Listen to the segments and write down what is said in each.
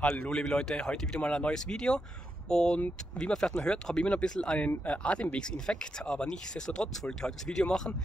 Hallo liebe Leute, heute wieder mal ein neues Video und wie man vielleicht noch hört, habe ich immer noch ein bisschen einen äh, Atemwegsinfekt, aber nichtsdestotrotz wollte ich heute das Video machen.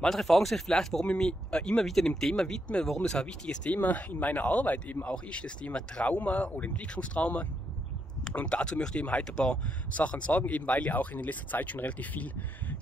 Manche fragen sich vielleicht, warum ich mich äh, immer wieder dem Thema widme, warum das ein wichtiges Thema in meiner Arbeit eben auch ist, das Thema Trauma oder Entwicklungstrauma. Und dazu möchte ich eben heute ein paar Sachen sagen, eben weil ich auch in letzter Zeit schon relativ viel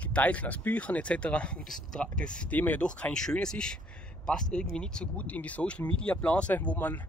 geteilt habe aus Büchern etc. Und das, das Thema ja doch kein schönes ist, passt irgendwie nicht so gut in die Social Media Blase, wo man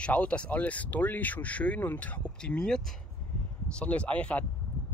schaut, dass alles toll ist und schön und optimiert, sondern es eigentlich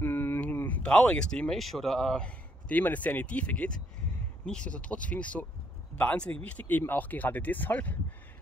ein trauriges Thema ist oder ein Thema, das sehr in die Tiefe geht. Nichtsdestotrotz finde ich es so wahnsinnig wichtig, eben auch gerade deshalb,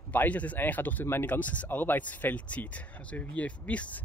weil das eigentlich auch durch mein ganzes Arbeitsfeld zieht. Also wie ihr wisst,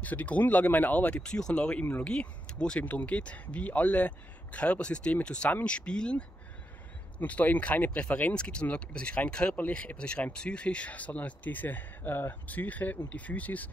ist so die Grundlage meiner Arbeit die Psychoneuroimmunologie, wo es eben darum geht, wie alle Körpersysteme zusammenspielen und da eben keine Präferenz gibt, dass man sagt, etwas ist rein körperlich, etwas ist rein psychisch, sondern diese äh, Psyche und die Physis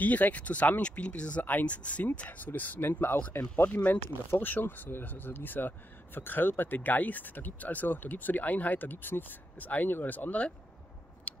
direkt zusammenspielen, bis sie eins sind. So, das nennt man auch Embodiment in der Forschung, so, also dieser verkörperte Geist. Da gibt es also, da gibt so die Einheit, da gibt es nicht das eine oder das andere.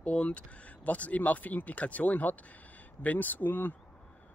Und was das eben auch für Implikationen hat, wenn es um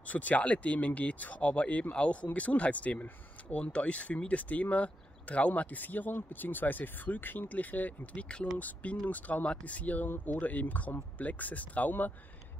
soziale Themen geht, aber eben auch um Gesundheitsthemen. Und da ist für mich das Thema Traumatisierung bzw. frühkindliche Entwicklungs-, Bindungstraumatisierung oder eben komplexes Trauma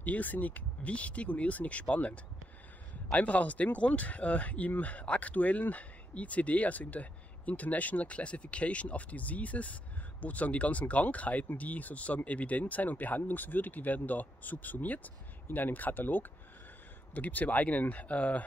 irrsinnig wichtig und irrsinnig spannend. Einfach aus dem Grund, äh, im aktuellen ICD, also in der International Classification of Diseases, wo sozusagen die ganzen Krankheiten, die sozusagen evident sein und behandlungswürdig, die werden da subsumiert in einem Katalog. Da gibt es eben eigenen, äh, eine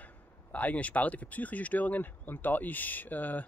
eigene Sparte für psychische Störungen und da ist äh,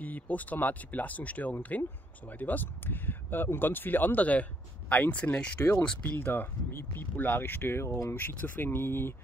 die posttraumatische Belastungsstörung drin, soweit ich weiß, äh, und ganz viele andere einzelne Störungsbilder, wie bipolare Störung, Schizophrenie,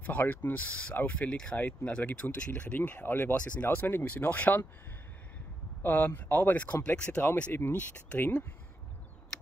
Verhaltensauffälligkeiten, also da gibt es unterschiedliche Dinge. Alle weiß jetzt nicht auswendig, müsst ihr nachschauen. Ähm, aber das komplexe Trauma ist eben nicht drin.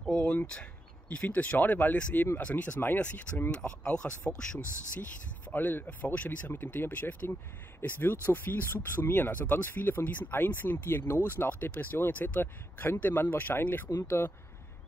Und ich finde das schade, weil es eben, also nicht aus meiner Sicht, sondern auch, auch aus Forschungssicht, alle Forscher, die sich mit dem Thema beschäftigen, es wird so viel subsumieren. Also ganz viele von diesen einzelnen Diagnosen, auch Depressionen etc., könnte man wahrscheinlich unter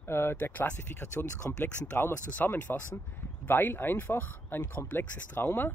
äh, der Klassifikation des komplexen Traumas zusammenfassen, weil einfach ein komplexes Trauma,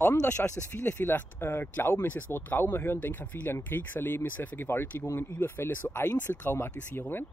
anders als es viele vielleicht äh, glauben, wenn sie das Wort Trauma hören, denken viele an Kriegserlebnisse, Vergewaltigungen, Überfälle, so Einzeltraumatisierungen.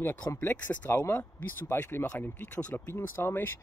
Und ein komplexes Trauma, wie es zum Beispiel eben auch ein Entwicklungs- oder Bindungstrauma ist,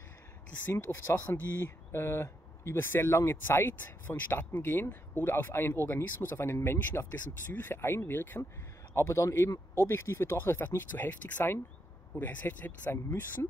das sind oft Sachen, die äh, über sehr lange Zeit vonstatten gehen oder auf einen Organismus, auf einen Menschen, auf dessen Psyche einwirken, aber dann eben objektiv betrachtet vielleicht nicht so heftig sein oder es hätte sein müssen.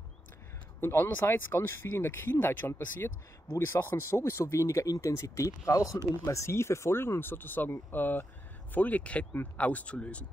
Und andererseits ganz viel in der Kindheit schon passiert, wo die Sachen sowieso weniger Intensität brauchen, um massive Folgen, sozusagen äh, Folgeketten auszulösen.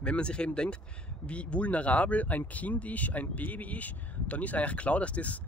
Wenn man sich eben denkt, wie vulnerabel ein Kind ist, ein Baby ist, dann ist eigentlich klar, dass das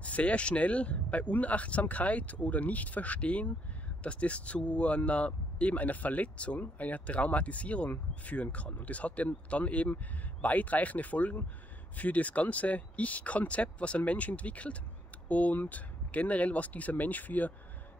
sehr schnell bei Unachtsamkeit oder Nichtverstehen, dass das zu einer, eben einer Verletzung, einer Traumatisierung führen kann. Und das hat dann eben weitreichende Folgen für das ganze Ich-Konzept, was ein Mensch entwickelt und generell, was dieser Mensch für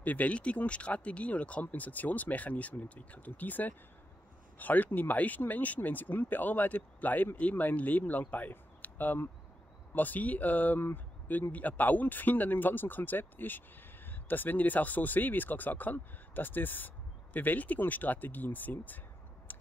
Bewältigungsstrategien oder Kompensationsmechanismen entwickelt. Und diese halten die meisten Menschen, wenn sie unbearbeitet bleiben, eben ein Leben lang bei. Ähm, was ich ähm, irgendwie erbauend finde an dem ganzen Konzept ist, dass wenn ich das auch so sehe, wie ich es gerade gesagt habe, dass das Bewältigungsstrategien sind,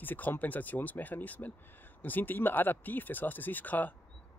diese Kompensationsmechanismen, dann sind die immer adaptiv. Das heißt, es ist keine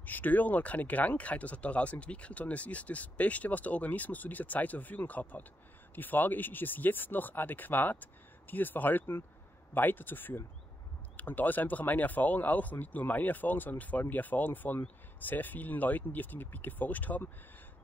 Störung oder keine Krankheit, was sich daraus entwickelt, sondern es ist das Beste, was der Organismus zu dieser Zeit zur Verfügung gehabt hat. Die Frage ist, ist es jetzt noch adäquat, dieses Verhalten weiterzuführen? Und da ist einfach meine Erfahrung auch, und nicht nur meine Erfahrung, sondern vor allem die Erfahrung von sehr vielen Leuten, die auf dem Gebiet geforscht haben,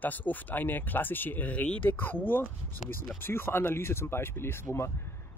dass oft eine klassische Redekur, so wie es in der Psychoanalyse zum Beispiel ist, wo man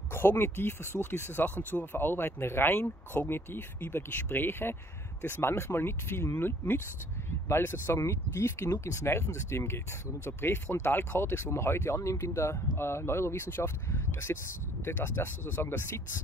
kognitiv versucht, diese Sachen zu verarbeiten, rein kognitiv über Gespräche, das manchmal nicht viel nützt, weil es sozusagen nicht tief genug ins Nervensystem geht. Und unser Präfrontalkortex, wo man heute annimmt in der äh, Neurowissenschaft, das, sitzt, das, das sozusagen der Sitz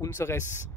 unseres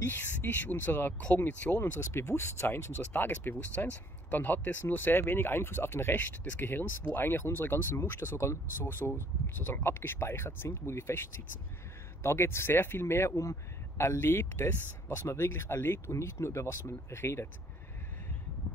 Ichs ist, unserer Kognition, unseres Bewusstseins, unseres Tagesbewusstseins, dann hat das nur sehr wenig Einfluss auf den Rest des Gehirns, wo eigentlich unsere ganzen Muster so, so, so sozusagen abgespeichert sind, wo die festsitzen. Da geht es sehr viel mehr um Erlebtes, was man wirklich erlebt und nicht nur über was man redet.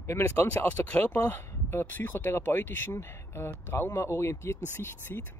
Wenn man das Ganze aus der Körper äh, äh, traumaorientierten Sicht sieht,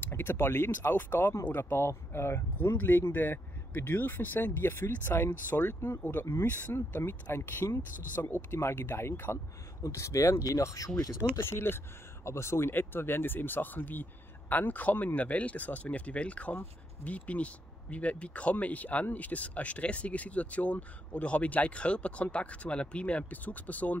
da gibt es ein paar Lebensaufgaben oder ein paar äh, grundlegende Bedürfnisse, die erfüllt sein sollten oder müssen, damit ein Kind sozusagen optimal gedeihen kann. Und das wären, je nach Schule ist es unterschiedlich, aber so in etwa wären das eben Sachen wie Ankommen in der Welt, das heißt, wenn ich auf die Welt komme, wie bin ich wie, wie, komme ich an? Ist das eine stressige Situation oder habe ich gleich Körperkontakt zu meiner primären Bezugsperson?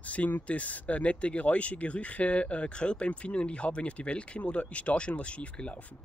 Sind das äh, nette Geräusche, Gerüche, äh, Körperempfindungen, die ich habe, wenn ich auf die Welt komme oder ist da schon was schiefgelaufen?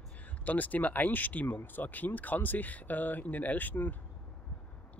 Dann das Thema Einstimmung. So ein Kind kann sich äh, in den ersten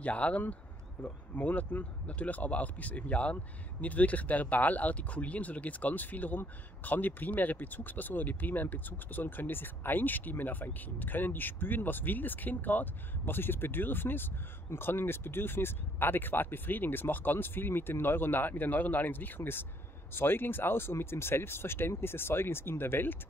Jahren oder Monaten natürlich, aber auch bis eben Jahren nicht wirklich verbal artikulieren, sondern geht es ganz viel darum, kann die primäre Bezugsperson oder die primären Bezugspersonen, können die sich einstimmen auf ein Kind, können die spüren, was will das Kind gerade, was ist das Bedürfnis und können das Bedürfnis adäquat befriedigen. Das macht ganz viel mit, dem Neuronal, mit der neuronalen Entwicklung des Säuglings aus und mit dem Selbstverständnis des Säuglings in der Welt.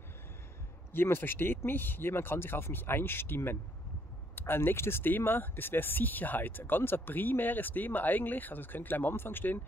Jemand versteht mich, jemand kann sich auf mich einstimmen. Ein nächstes Thema, das wäre Sicherheit. Ein ganz ein primäres Thema eigentlich, also das könnte gleich am Anfang stehen,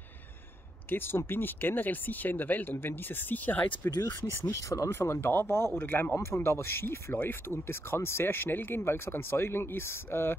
geht es darum, bin ich generell sicher in der Welt? Und wenn dieses Sicherheitsbedürfnis nicht von Anfang an da war oder gleich am Anfang da was schief läuft und das kann sehr schnell gehen, weil ich sage, ein Säugling ist äh,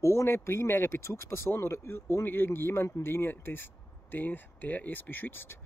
ohne primäre Bezugsperson oder ohne irgendjemanden, den, den, der es beschützt,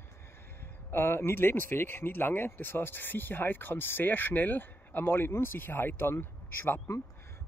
äh, nicht lebensfähig, nicht lange. Das heißt, Sicherheit kann sehr schnell einmal in Unsicherheit dann schwappen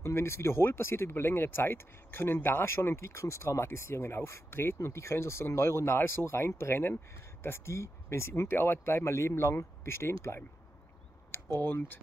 und wenn das wiederholt passiert über längere Zeit, können da schon Entwicklungstraumatisierungen auftreten und die können sozusagen neuronal so reinbrennen, dass die, wenn sie unbearbeitet bleiben, ein Leben lang bestehen bleiben. Und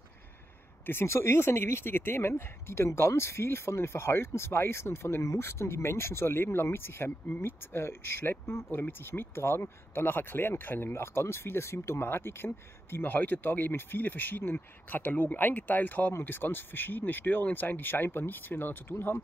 das sind so irrsinnig wichtige Themen, die dann ganz viel von den Verhaltensweisen und von den Mustern, die Menschen so ein Leben lang mit sich mitschleppen oder mit sich mittragen, danach erklären können. Auch ganz viele Symptomatiken, die wir heutzutage eben in viele verschiedenen Katalogen eingeteilt haben und das ganz verschiedene Störungen sein, die scheinbar nichts miteinander zu tun haben.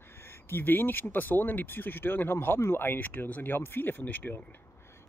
Die wenigsten Personen, die psychische Störungen haben, haben nur eine Störung, sondern die haben viele von den Störungen.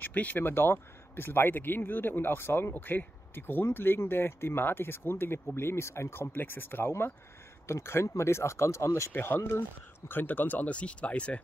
Sprich, wenn man da ein bisschen weiter gehen würde und auch sagen, okay, die grundlegende Thematik, das grundlegende Problem ist ein komplexes Trauma, dann könnte man das auch ganz anders behandeln und könnte eine ganz andere Sichtweise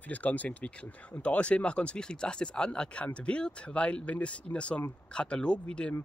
für das Ganze entwickeln. Und da ist eben auch ganz wichtig, dass das anerkannt wird, weil wenn das in so einem Katalog wie dem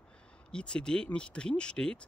ICD nicht drinsteht,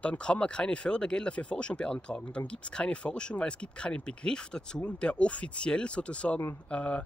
dann kann man keine Fördergelder für Forschung beantragen. Dann gibt es keine Forschung, weil es gibt keinen Begriff dazu, der offiziell sozusagen äh,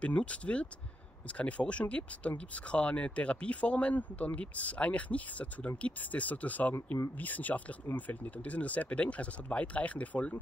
benutzt wird es keine Forschung gibt, dann gibt es keine Therapieformen, dann gibt es eigentlich nichts dazu. Dann gibt es das sozusagen im wissenschaftlichen Umfeld nicht. Und das ist sehr bedenklich. Das hat weitreichende Folgen,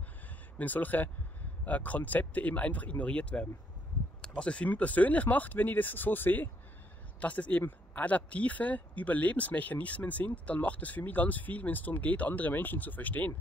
wenn solche äh, Konzepte eben einfach ignoriert werden. Was es für mich persönlich macht, wenn ich das so sehe, dass das eben adaptive Überlebensmechanismen sind, dann macht es für mich ganz viel, wenn es darum geht, andere Menschen zu verstehen.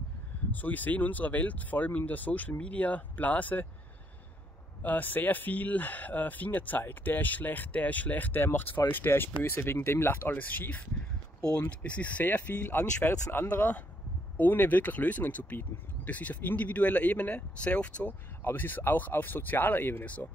So ich sehe in unserer Welt, vor allem in der Social Media Blase, sehr viel äh, Fingerzeig. Der ist schlecht, der ist schlecht, der macht's falsch, der ist böse, wegen dem läuft alles schief. Und es ist sehr viel Anschwärzen anderer, ohne wirklich Lösungen zu bieten. Das ist auf individueller Ebene sehr oft so, aber es ist auch auf sozialer Ebene so.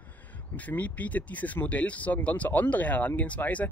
Und für mich bietet dieses Modell sozusagen ganz eine andere Herangehensweise.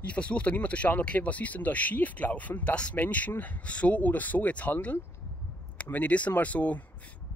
Ich versuche dann immer zu schauen, okay, was ist denn da schief gelaufen, dass Menschen so oder so jetzt handeln. Und wenn ich das einmal so,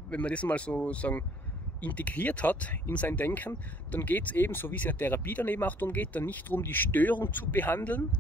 wenn man das einmal so sagen, integriert hat in sein Denken, dann geht es eben, so wie es in der Therapie dann eben auch darum geht, dann nicht darum, die Störung zu behandeln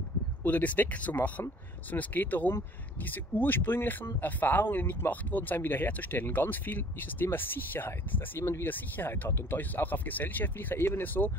oder das wegzumachen, sondern es geht darum, diese ursprünglichen Erfahrungen, die nicht gemacht worden sind, wiederherzustellen. Ganz viel ist das Thema Sicherheit, dass jemand wieder Sicherheit hat. Und da ist es auch auf gesellschaftlicher Ebene so,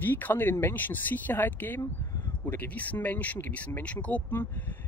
wie kann ich den Menschen Sicherheit geben oder gewissen Menschen, gewissen Menschengruppen,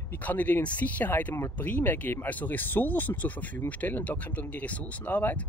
wie kann ich denen Sicherheit einmal primär geben, also Ressourcen zur Verfügung stellen. Und da kommt dann die Ressourcenarbeit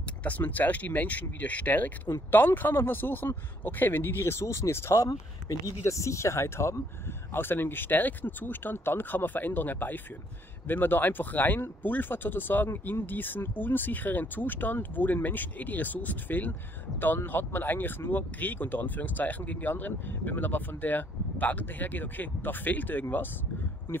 dass man zuerst die Menschen wieder stärkt und dann kann man versuchen, okay, wenn die die Ressourcen jetzt haben, wenn die wieder Sicherheit haben, aus einem gestärkten Zustand, dann kann man Veränderungen herbeiführen. Wenn man da einfach rein pulvert sozusagen in diesen unsicheren Zustand, wo den Menschen eh die Ressourcen fehlen, dann hat man eigentlich nur Krieg unter Anführungszeichen gegen die anderen. Wenn man aber von der Warte her geht, okay, da fehlt irgendwas und ich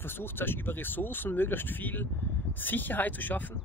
versuche zuerst über Ressourcen möglichst viel Sicherheit zu schaffen,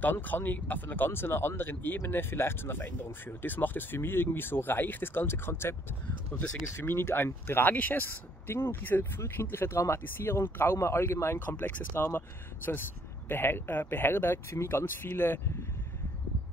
dann kann ich auf einer ganz anderen Ebene vielleicht zu einer Veränderung führen. Das macht es für mich irgendwie so reich, das ganze Konzept. Und deswegen ist es für mich nicht ein tragisches Ding, diese frühkindliche Traumatisierung, Trauma allgemein, komplexes Trauma, sondern es äh, beherbergt für mich ganz viele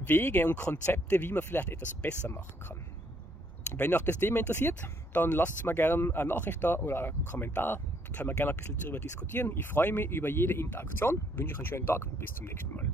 Wege und Konzepte, wie man vielleicht etwas besser machen kann. wenn euch das Thema interessiert, dann lasst mir gerne eine Nachricht da oder einen Kommentar. Da können wir gerne ein bisschen darüber diskutieren. Ich freue mich über jede Interaktion. Wünsche euch einen schönen Tag und bis zum nächsten Mal.